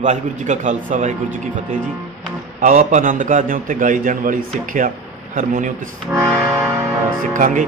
ਵਾਹਿਗੁਰੂ ਜੀ ਕਾ ਖਾਲਸਾ, ਵਾਹਿਗੁਰੂ ਜੀ ਕੀ ਫਤਿਹ ਜੀ। ਆਓ ਆਪਾਂ ਆਨੰਦ ਕਾਰਜਾਂ ਉੱਤੇ ਗਾਈ ਜਾਣ ਵਾਲੀ ਸਿੱਖਿਆ ਹਾਰਮੋਨੀਅਮ ਉੱਤੇ ਸਿੱਖਾਂਗੇ।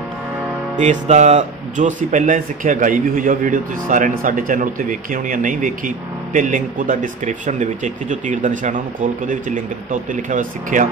ਇਸ ਦਾ ਜੋ ਅਸੀਂ ਪਹਿਲਾਂ ਹੀ ਸਿੱਖਿਆ ਗਾਈ ਵੀ ਹੋਈ ਆ ਵੀਡੀਓ ਤੁਸੀਂ ਸਾਰਿਆਂ ਨੇ ਸਾਡੇ ਚੈਨਲ ਉੱਤੇ ਵੇਖੀ ਹੋਣੀ ਆ, ਨਹੀਂ ਵੇਖੀ, ਤੇ ਲਿੰਕ ਉਹਦਾ ਡਿਸਕ੍ਰਿਪਸ਼ਨ ਦੇ ਵਿੱਚ, ਇੱਥੇ ਜੋ ਤੀਰ ਦਾ ਨਿਸ਼ਾਨਾ ਉਹਨੂੰ ਖੋਲ ਕੇ ਉਹਦੇ ਵਿੱਚ ਲਿੰਕ ਦਿੱਤਾ, ਉੱਤੇ ਲਿਖਿਆ ਹੋਇਆ ਸਿੱਖਿਆ।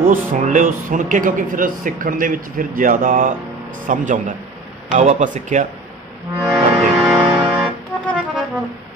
ਉਹ ਸੁਣ ਲਿਓ, ਸੁਣ ਕੇ, ਕਿਉਂਕਿ ਫਿਰ ਸਿੱਖਣ ਦੇ ਵਿੱਚ ਫਿਰ ਜ਼ਿਆਦਾ ਸਮਝ ਆਉਂਦਾ। ਆਓ ਆਪਾਂ ਸਿੱਖਿਆ।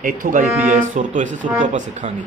ਇੱਥੋਂ ਗਾਈ ਹੋਈ ਹੈ ਸੁਰ ਤੋਂ ਇਸੇ ਸੁਰ ਤੋਂ ਆਪਾਂ ਸਿੱਖਾਂਗੇ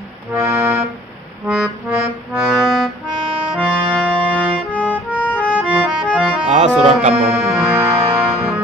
ਆ ਸੁਰਾਂ ਕੰਮ ਆਉਣਗੇ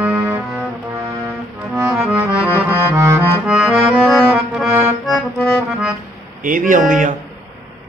ਇਹ ਵੀ ਆਉਂਦੀਆਂ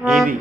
ਇਹ ਵੀ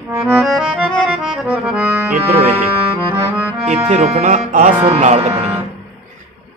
ਇਧਰੋਂ ਇਹ ਇੱਥੇ ਰੁਕਣਾ ਆ ਸੁਰ ਨਾਲ ਦੱਬਣੀਆਂ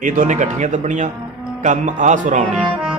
ਇਹ ਦੋਨੇ ਇਕੱਠੀਆਂ ਦੱਬਣੀਆਂ ਕੰਮ ਆ ਸੁਰਾਂ ਆਉਣੀਆਂ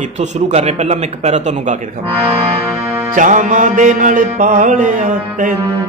ਇੱਥੋਂ ਸ਼ੁਰੂ ਕਰ ਕਰਨੇ ਪਹਿਲਾਂ ਮੈਂ ਇੱਕ ਪੈਰਾ ਤੁਹਾਨੂੰ ਗਾ ਕੇ ਦਿਖਾਵਾਂ। ਚਾਵਾਂ ਦੇ ਨਾਲ ਪਾਲਿਆ ਤੈਨੂੰ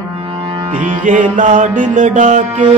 ਧੀਏ ਲਾਡ ਲਡਾ ਕੇ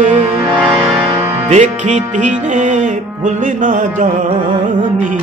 ਦੇਖੀ ਧੀਏ ਭੁੱਲ ਨਾ ਜਾਨੀ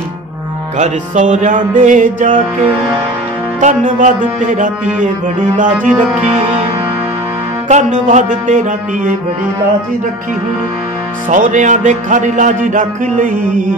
ਕਰ ਸੌਰਿਆਂ ਦੇ ਜਾ ਕੇ ਧੰਨਵਾਦ ਤੇਰਾ ਧੀਏ, ਬੜੀ ਲਾਜੀ ਰੱਖੀ। ਧੰਨਵਾਦ ਤੇਰਾ ਧੀਏ, ਬੜੀ ਲਾਜੀ ਰੱਖੀ। ਹੁਣ ਸੌਰਿਆਂ ਦੇ ਖਰ ਲਾਜੀ ਰੱਖ ਲਈ।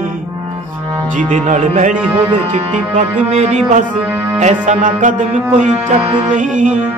ਜਿਹਦੇ ਨਾਲ ਮੈਲੀ ਹੋਵੇ ਚਿੱਟੀ ਪੱਗ ਮੇਰੀ ਬਸ, ਐਸਾ ਨਾ ਕਦਮ ਕੋਈ ਚੱਕ ਨਹੀਂ।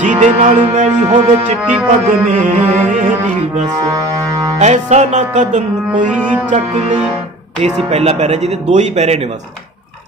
ਜਿਹਦੇ ਨਾਲ ਮੈਲੀ ਹੋਵੇ ਚਿੱਟੀ ਪੱਗ ਮੇਰੀ ਬਸ, ਐਸਾ ਨਾ ਕਦਮ ਕੋਈ ਚੱਕ ਲਈ ਇਹ ਸੀ ਪਹਿਲਾ ਪੈਰਾ ਜਿਹਦੇ ਦੋ ਹੀ ਪੈਰੇ ਨੇ ਬਸ।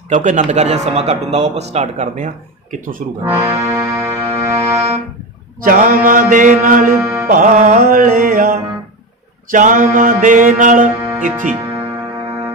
ਕਿਉਂਕਿ ਆਨੰਦ ਕਾਰਜਾਂ ਸਮਾਂ ਘੱਟ ਹੁੰਦਾ, ਉਹ ਆਪਾਂ ਸਟਾਰਟ ਕਰਦੇ ਹਾਂ, ਕਿੱਥੋਂ ਸ਼ੁਰੂ ਕਰਦੇ ਚਾਵਾਂ ਦੇ ਨਾਲ ਪਾਲਿਆ, ਚਾਵਾਂ ਦੇ ਨਾਲ ਇੱਥੇ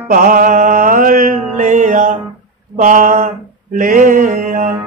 ਪਾਲ ਲਿਆ ਪਾ ਲਿਆ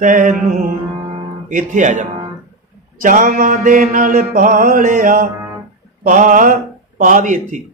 ਤੈਨੂੰ। ਇੱਥੇ ਆ ਜਾ। ਚਾਵਾਂ ਦੇ ਨਾਲ ਪਾਲਿਆ, ਪਾ ਪਾ ਵੀ ਇੱਥੇ।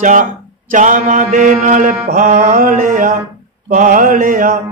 ਚਾ, ਚਾਵਾਂ ਦੇ ਨਾਲ ਪਾਲਿਆ ਪਾਲਿਆ,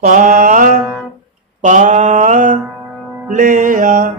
ਪਾ ਪਾ ਲਿਆ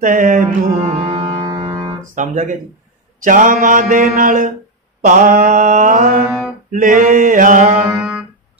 ਤੈਨੂੰ। ਸਮਝ ਆ ਗਿਆ ਜੀ? ਚਾਵਾਂ ਦੇ ਨਾਲ ਪਾ ਲਿਆ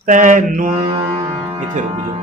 ਤੈਨੂੰ। ਇੱਥੇ ਰੁਕ ਜਾਓ।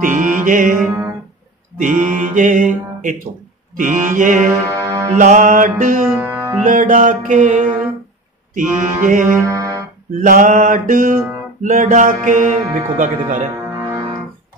ਤੀਏ ਤੀਏ ਇਥੋਂ। ਤੀਏ ਲਾਡ ਲੜਾ ਕੇ ਤੀਏ ਲਾਡ ਲੜਾ ਕੇ ਵੇਖੋ ਗਾ ਕੇ ਦਿਖਾ ਰਿਹਾ।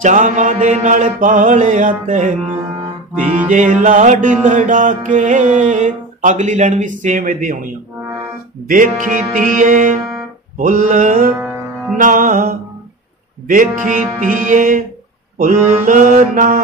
ਚਾਵਾਂ ਦੇ ਨਾਲ ਪਾਲਿਆ ਤੈਨੂੰ। ਤੀਜੇ, ਲਾਡ ਲੜਾ ਕੇ ਅਗਲੀ ਲਾਈਨ ਵੀ ਸੇਮ ਇਦਾਂ ਆਉਣੀ ਆ। ਦੇਖੀ ਧੀਏ ਭੁੱਲ ਨਾ। ਦੇਖੀ ਧੀਏ ਭੁੱਲ ਨਾ।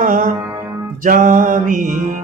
ਜਾਵੀ।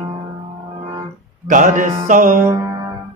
ਕਰ ਸੋ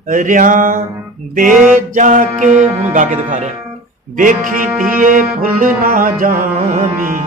ਰਿਆਂ ਦੇ ਜਾ ਕੇ। ਹੁਣ ਗਾ ਕੇ ਦਿਖਾ ਰਿਹਾ। ਵੇਖੀ ਧੀਏ ਭੁੱਲ ਨਾ ਜਾਵੀ।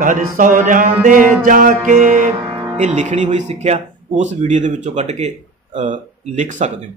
ਕਰ ਸੌਰਿਆਂ ਦੇ ਜਾ ਕੇ। ਇਹ ਲਿਖਣੀ ਹੋਈ ਸਿੱਖਿਆ ਉਸ ਵੀਡੀਓ ਦੇ ਵਿੱਚੋਂ ਕੱਢ ਕੇ ਅਹ, ਲਿਖ ਸਕਦੇ ਹੋ।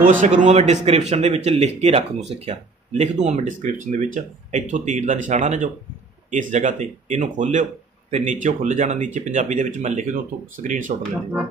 ਕੋਸ਼ਿਸ਼ ਕਰੂੰਗਾ ਮੈਂ ਡਿਸਕ੍ਰਿਪਸ਼ਨ ਦੇ ਵਿੱਚ ਲਿਖ ਕੇ ਰੱਖ ਨੂੰ ਸਿੱਖਿਆ। ਲਿਖ ਦੂੰਗਾ ਮੈਂ ਡਿਸਕ੍ਰਿਪਸ਼ਨ ਦੇ ਵਿੱਚ। ਇੱਥੋਂ ਤੀਰ ਦਾ ਨਿਸ਼ਾਨਾ ਨੇ ਜੋ, ਇਸ ਜਗ੍ਹਾ ਤੇ। ਇਹਨੂੰ ਖੋਲਿਓ ਤੇ ਨੀਚੇ ਖੁੱਲ ਜਾਣਾ। ਨੀਚੇ ਪੰਜਾਬੀ ਦੇ ਵਿੱਚ ਮੈਂ ਲਿਖ ਦੂੰ, ਉੱਥੋਂ ਸਕਰੀਨਸ਼ਾਟ ਲੈ ਲਿਓ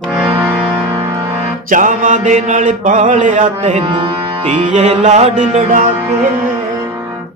ਚਾਵਾਂ ਦੇ ਨਾਲ ਪਾਲਿਆ ਤੈਨੂੰ ਧੀਏ ਲਾਡ ਲੜਾ ਕੇ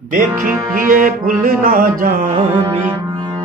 ਦੇਖੀ ਧੀਏ, ਭੁੱਲ ਨਾ ਜਾਵੀਂ।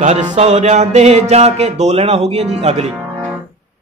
ਕਰ ਸੌਰਿਆਂ ਦੇ ਜਾ ਕੇ ਦੋ ਲੈਣਾ ਹੋ ਗਈਆਂ ਜੀ, ਅਗਲੀ।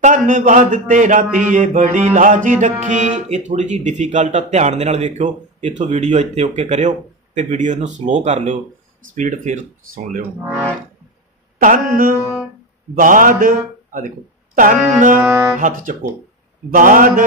ਧੰਨਵਾਦ ਤੇਰਾ ਧੀਏ, ਬੜੀ ਲਾਜ ਰੱਖੀ। ਇਹ ਥੋੜੀ ਜੀ ਡਿਫਿਕਲਟ ਆ, ਧਿਆਨ ਦੇ ਨਾਲ ਵੇਖਿਓ। ਇੱਥੋਂ ਵੀਡੀਓ ਇੱਥੇ ਓਕੇ ਕਰਿਓ ਤੇ ਵੀਡੀਓ ਨੂੰ ਸਲੋ ਕਰ ਲਿਓ। ਸਪੀਡ ਫਿਰ ਸੁਣ ਲਿਓ। ਧੰਨਵਾਦ ਆ ਦੇਖੋ, ਧੰਨ ਹੱਥ ਚੱਕੋ। ਬਾਦ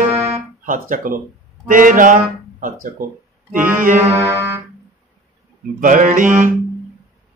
ਹੱਥ ਚੱਕ ਲਓ। ਤੇਰਾ ਹੱਥ ਚੱਕੋ। ਧੀਏ, ਬੜੀ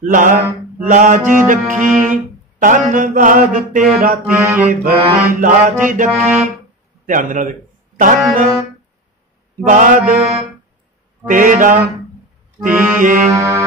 ਲਾ, ਲਾਜ ਰੱਖੀ। ਧੰਨਵਾਦ ਤੇਰਾ ਧੀਏ, ਬੜੀ ਲਾਜ ਰੱਖੀ। ਧਿਆਨ ਦੇ ਨਾਲ ਵੇਖ ਧੰਨਵਾਦ ਤੇਰਾ ਧੀਏ।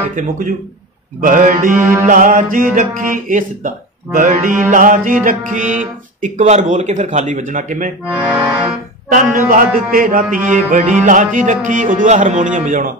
ਇੱਥੇ ਮੁੱਕ ਜੂ। ਬੜੀ ਲਾਜ ਰੱਖੀ, ਇਹ ਸਿੱਧਾ। ਬੜੀ ਲਾਜ ਰੱਖੀ। ਇੱਕ ਵਾਰ ਬੋਲ ਕੇ ਫਿਰ ਖਾਲੀ ਵੱਜਣਾ ਕਿਵੇਂ? ਧੰਨਵਾਦ ਤੇਰਾ ਧੀਏ, ਬੜੀ ਲਾਜ ਰੱਖੀ। ਉਦੋਂ ਆ ਹਾਰਮੋਨੀਅਮ ਵਜਾਉਣਾ।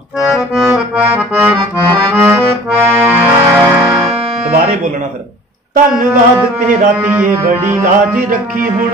ਦੁਬਾਰੇ ਬੋਲਣਾ ਫਿਰ। ਧੰਨਵਾਦ ਤੇਰਾ ਧੀਏ, ਬੜੀ ਲਾਜ ਰੱਖੀ ਹੁਣ।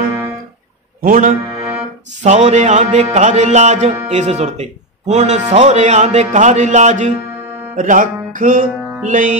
ਹੁਣ ਸੌਰਿਆਂ ਦੇ ਘਰ ਇਲਾਜ ਇਸ ਸੁਰ ਤੇ। ਹੁਣ ਸੌਰਿਆਂ ਦੇ ਘਰ ਇਲਾਜ ਰੱਖ ਲਈ।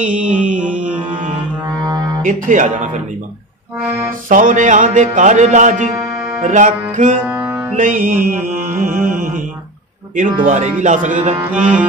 ਇੱਥੇ ਆ ਜਾਣਾ ਫਿਰ ਨੀਮਾ। ਸੌਰਿਆਂ ਦੇ ਘਰ ਇਲਾਜ ਰੱਖ ਲਈ। ਇਹਨੂੰ ਦੁਬਾਰੇ ਵੀ ਲਾ ਸਕਦੇ ਤਾਂ ਈ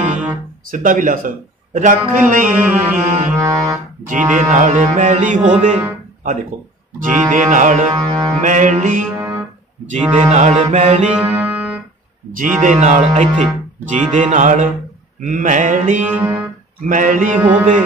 ਸਿੱਧਾ ਵੀ ਲਾ ਸਕਦੇ ਰੱਖ ਲਈ। ਜਿਹਦੇ ਨਾਲ ਮੈਲੀ ਹੋਵੇ ਆ ਦੇਖੋ, ਜਿਹਦੇ ਨਾਲ ਮੈਲੀ, ਜਿਹਦੇ ਨਾਲ ਮੈਲੀ, ਜਿਹਦੇ ਨਾਲ ਇੱਥੇ, ਜਿਹਦੇ ਨਾਲ ਮੈਲੀ ਮੈਲੀ ਹੋਵੇ।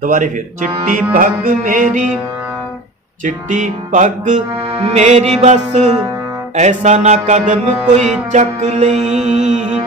ਦੁਬਾਰੇ ਫਿਰ, ਚਿੱਟੀ ਪੱਗ ਮੇਰੀ, ਚਿੱਟੀ ਪੱਗ ਮੇਰੀ ਬਸ, ਐਸਾ ਨਾ ਕਦਮ ਕੋਈ ਚੱਕ ਲਈ।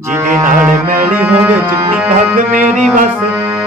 ਜਿਹਦੇ ਨਾਲ ਮੈਲੀ ਹੋਵੇ ਚਿੱਟੀ ਪੱਗ ਮੇਰੀ ਬਸ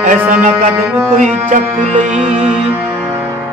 ਐਸਾ ਨਾ ਕਦਮ ਕੋਈ ਚੱਕ ਲਈ।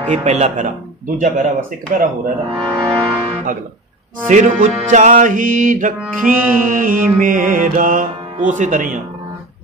ਇਹ ਪਹਿਲਾ ਪੈਰਾ, ਦੂਜਾ ਪੈਰਾ ਬਸ, ਇੱਕ ਪੈਰਾ ਹੋਰ ਹੈ ਇਹਦਾ। ਅਗਲਾ, ਸਿਰ ਉੱਚਾ ਹੀ ਰੱਖੀ ਮੇਰਾ, ਉਸੇ ਤਰ੍ਹਾਂ ਹੀ ਆ।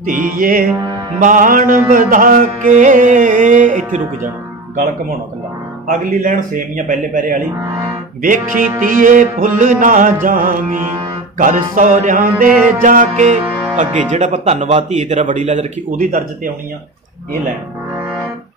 ਧੀਏ, ਮਾਣ ਵਧਾ ਕੇ ਇੱਥੇ ਰੁਕ ਜਾ, ਗਲ ਘਮਾਉਣਾ ਕੱਲਾ ਅਗਲੀ ਲਾਈਨ ਸੇਮ ਹੀ ਆ, ਪਹਿਲੇ ਪੈਰੇ ਵਾਲੀ। ਵੇਖੀ ਧੀਏ, ਭੁੱਲ ਨਾ ਜਾਵੀਂ। ਘਰ ਸਹੁਰਿਆਂ ਦੇ ਜਾ ਕੇ। ਅੱਗੇ ਜਿਹੜਾ ਆਪਾਂ ਧੰਨਵਾਦ ਧੀਏ ਤੇਰਾ ਬੜੀ ਲਾਜ ਰੱਖੀ, ਉਹਦੀ ਦਰਜ ਤੇ ਆਉਣੀ ਆ। ਇਹ ਲੈਣ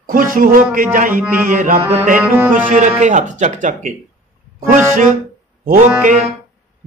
ਖੁਸ਼ ਹੋ ਕੇ ਜਾਈ ਧੀਏ ਰੱਬ, ਤੈਨੂੰ ਖੁਸ਼ ਰੱਖੇ ਹੱਥ ਚੱਕ ਚੱਕ ਕੇ। ਖੁਸ਼ ਹੋ ਕੇ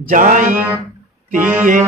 ਜਾਈ ਧੀਏ।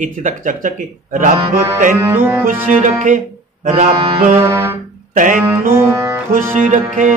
ਇੱਥੇ ਤੱਕ ਚੱਕ ਚੱਕ ਕੇ। ਰੱਬ ਤੈਨੂੰ ਖੁਸ਼ ਰੱਖੇ। ਰੱਬ ਤੈਨੂੰ ਖੁਸ਼ ਰੱਖੇ।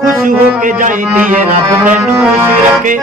ਖੁਸ਼ ਹੋ ਕੇ ਜਾਈ ਧੀਏ ਰੱਬ ਤੈਨੂੰ ਖੁਸ਼ ਰੱਖੇ।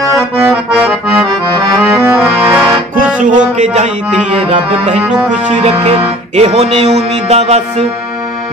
ਖੁਸ਼ ਹੋ ਕੇ ਜਾਈ ਧੀਏ ਰੱਬ ਤੈਨੂੰ ਖੁਸ਼ ਰੱਖੇ। ਇਹੋ ਨੇ ਉਮੀਦਾਂ ਵਸ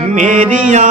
ਮੇਰੀਆਂ।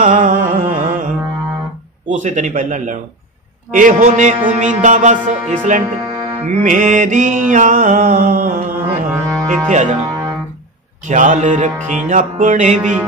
ਉਸੇ ਤਨੀ ਪਹਿਲਾਂ ਲੈਣਾ ਇਹੋ ਨੇ ਉਮੀਦਾਂ ਵਸ ਇਸ ਲਾਈਨ ਤੇ ਮੇਰੀਆਂ। ਇੱਥੇ ਆ ਜਾਣਾ। ਖਿਆਲ ਰੱਖੀ ਆਪਣੇ ਵੀ।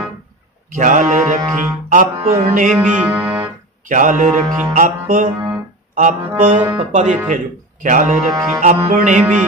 ਖਿਆਲ ਰੱਖੀ ਆਪਣੇ ਵੀ। ਖਿਆਲ ਰੱਖੀ ਆਪ ਆਪ, ਪਪਾ ਦੀ ਇੱਥੇ ਆ ਜੋ ਖਿਆਲ ਰੱਖੀ ਆਪਣੇ ਵੀ,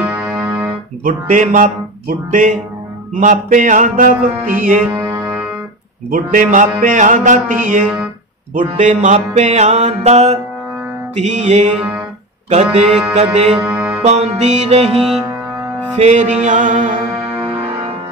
ਬੁੱਢੇ ਮਾ ਬੁੱਢੇ ਮਾਪਿਆਂ ਦਾ ਧੀਏ ਬੁੱਢੇ ਮਾਪਿਆਂ ਦਾ ਧੀਏ, ਬੁੱਢੇ ਮਾਪਿਆਂ ਦਾ ਧੀਏ। ਕਦੇ ਕਦੇ ਪਾਉਂਦੀ ਰਹੀ ਫੇਰੀਆਂ।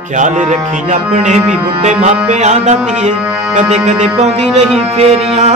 ਖਿਆਲ ਰੱਖੀ ਆਪਣੇ ਵੀ, ਬੁੱਢੇ ਮਾਪਿਆਂ ਦਾ ਧੀਏ। ਕਦੇ ਕਦੇ ਪਾਉਂਦੀ ਰਹੀ ਫੇਰੀਆਂ।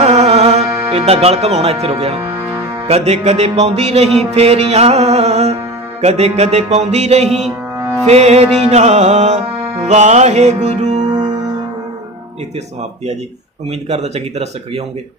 ਇਦਾਂ ਗਲ ਘਵਾਉਣਾ ਇੱਥੇ ਰੁਕ ਜਾਣਾ ਕਦੇ ਕਦੇ ਪਾਉਂਦੀ ਰਹੀ ਫੇਰੀਆਂ। ਕਦੇ ਕਦੇ ਪਾਉਂਦੀ ਰਹੀ ਫੇਰੀਆਂ। ਵਾਹਿਗੁਰੂ। ਇੱਥੇ ਸਮਾਪਤੀ ਆ ਜੀ। ਉਮੀਦ ਕਰਦਾ ਚੰਗੀ ਤਰ੍ਹਾਂ ਸਿੱਖ ਗਏ ਹੋਵੋਗੇ।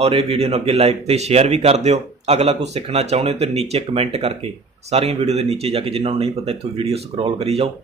ਔਰ ਇਹ ਵੀਡੀਓ ਨੂੰ ਅੱਗੇ ਲਾਈਕ ਤੇ ਸ਼ੇਅਰ ਵੀ ਕਰ ਦਿਓ। ਅਗਲਾ ਕੁਝ ਸਿੱਖਣਾ ਚਾਹੁੰਦੇ ਹੋ ਤੇ ਨੀਚੇ ਕਮੈਂਟ ਕਰਕੇ ਸਾਰੀਆਂ ਵੀਡੀਓ ਦੇ ਨੀਚੇ ਜਾ ਕੇ ਜਿਨ੍ਹਾਂ ਨੂੰ ਨਹੀਂ ਪਤਾ, ਇੱਥੋਂ ਵੀਡੀਓ ਸਕਰੋਲ ਕਰੀ ਜਾਓ।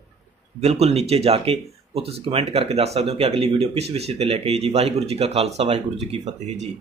ਬਿਲਕੁਲ ਨੀਚੇ ਜਾ ਕੇ ਉਹ ਤੁਸੀਂ ਕਮੈਂਟ ਕਰਕੇ ਦੱਸ ਸਕਦੇ ਹੋ ਕਿ ਅਗਲੀ ਵੀਡੀਓ ਕਿਸ ਵਿਸ਼ੇ ਤੇ ਲੈ ਕੇ ਆਈ ਜੀ? ਵਾਹਿਗੁਰੂ ਜੀ ਕਾ ਖਾਲਸਾ, ਵਾਹਿਗੁਰੂ ਜੀ ਕੀ ਫਤਿਹ ਜੀ।